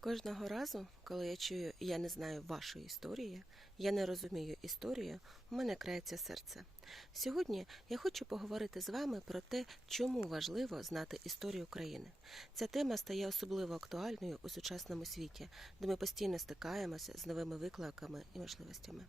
Кожного разу, коли я чую я не знаю вашої історії, я не розумію історію, у мене крається серце. Сьогодні я хочу поговорити з вами про те, чому важливо знати історію України. Ця тема стає особливо актуальною у сучасному світі, де ми постійно стикаємося з новими викликами і можливостями.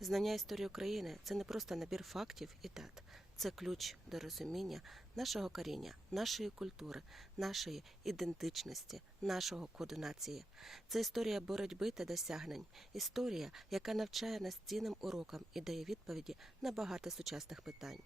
Знання історії України це не просто набір фактів і дат, це ключ до розуміння нашого коріння, нашої культури, нашої ідентичності, нашого коду нації. Це історія боротьби та досягнень, історія, яка навчає нас цінним урокам і дає відповіді на багато сучасних питань.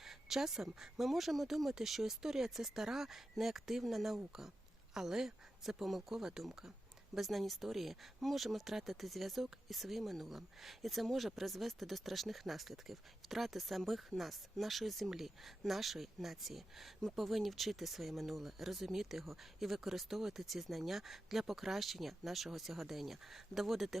Часом ми можемо думати, що історія це стара, неактивна наука, але це помилкова думка. Без знань історії ми можемо втратити зв'язок із своїм минулим, і це може призвести до страшних наслідків втрати самих нас, нашої землі, нашої нації. Ми повинні вчити своє минуле, розуміти його і використовувати ці знання для покращення нашого сьогодення, доводити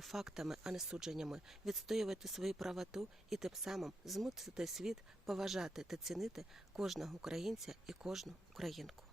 фактами, а не судженнями, відстоювати свою правоту і тим самим змусити світ поважати та цінити кожного українця і кожну українку.